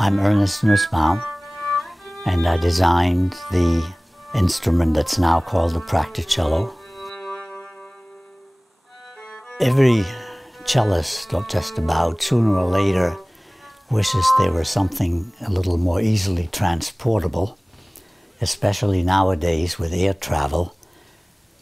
I'm Ernest Nussbaum, and I designed the instrument that's now called the Practicello. Every cellist, or just about, sooner or later, wishes there were something a little more easily transportable, especially nowadays with air travel,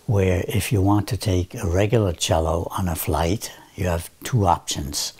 where if you want to take a regular cello on a flight, you have two options.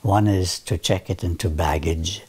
One is to check it into baggage.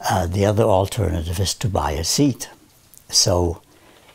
Uh, the other alternative is to buy a seat. So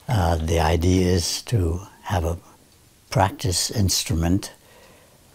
uh, the idea is to have a practice instrument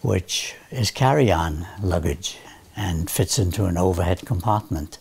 which is carry-on luggage and fits into an overhead compartment.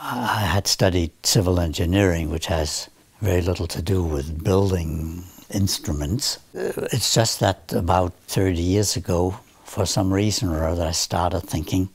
I had studied civil engineering, which has very little to do with building instruments. It's just that about 30 years ago, for some reason or other, I started thinking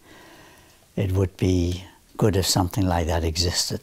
it would be good if something like that existed.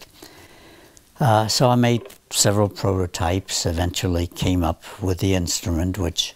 Uh, so I made several prototypes, eventually came up with the instrument, which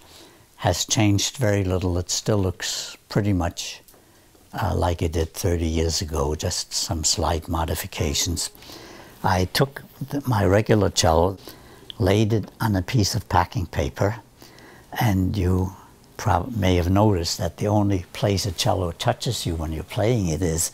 has changed very little. It still looks pretty much uh, like it did 30 years ago, just some slight modifications. I took the, my regular cello, laid it on a piece of packing paper, and you may have noticed that the only place a cello touches you when you're playing it is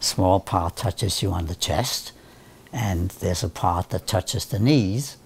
small part touches you on the chest, and there's a part that touches the knees.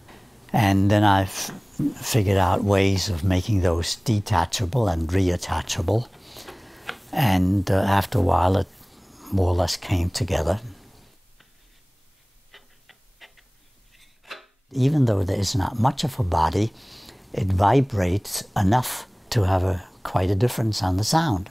And then I've figured out ways of making those detachable and reattachable. And uh, after a while, it more or less came together. even though there is not much of a body, it vibrates enough to have a, quite a difference on the sound.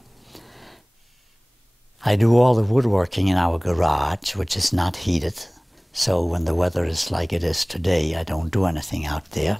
I do all the woodworking in our garage, which is not heated, so when the weather is like it is today, I don't do anything out there.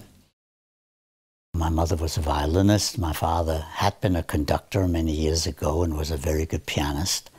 My mother was a violinist. My father had been a conductor many years ago and was a very good pianist.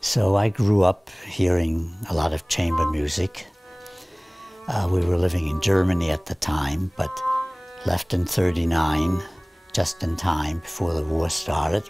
So I grew up hearing a lot of chamber music uh, we were living in Germany at the time, but left in 39, just in time before the war started.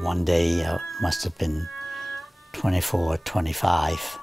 One day, uh, must have been 24, 25,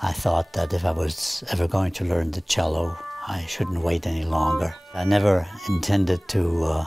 I thought that if I was ever going to learn the cello, I shouldn't wait any longer. I never intended to uh,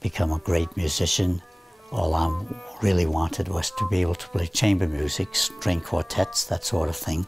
become a great musician. All I really wanted was to be able to play chamber music, string quartets, that sort of thing.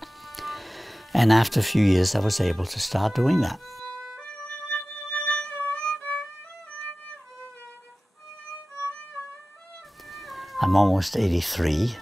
And after a few years, I was able to start doing that. I'm almost 83.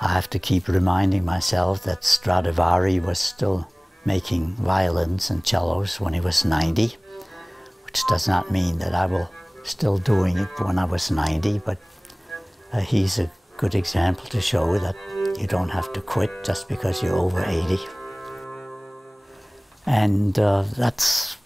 I have to keep reminding myself that Stradivari was still making violins and cellos when he was 90, which does not mean that I will still doing it when I was 90, but uh, he's a good example to show that you don't have to quit just because you're over 80. And uh, that's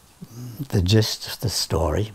the gist of the story.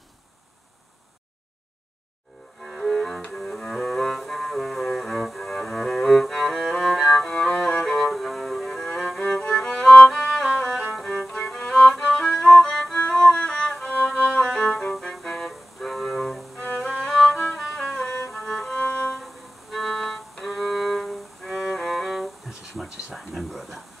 much as I remember of that.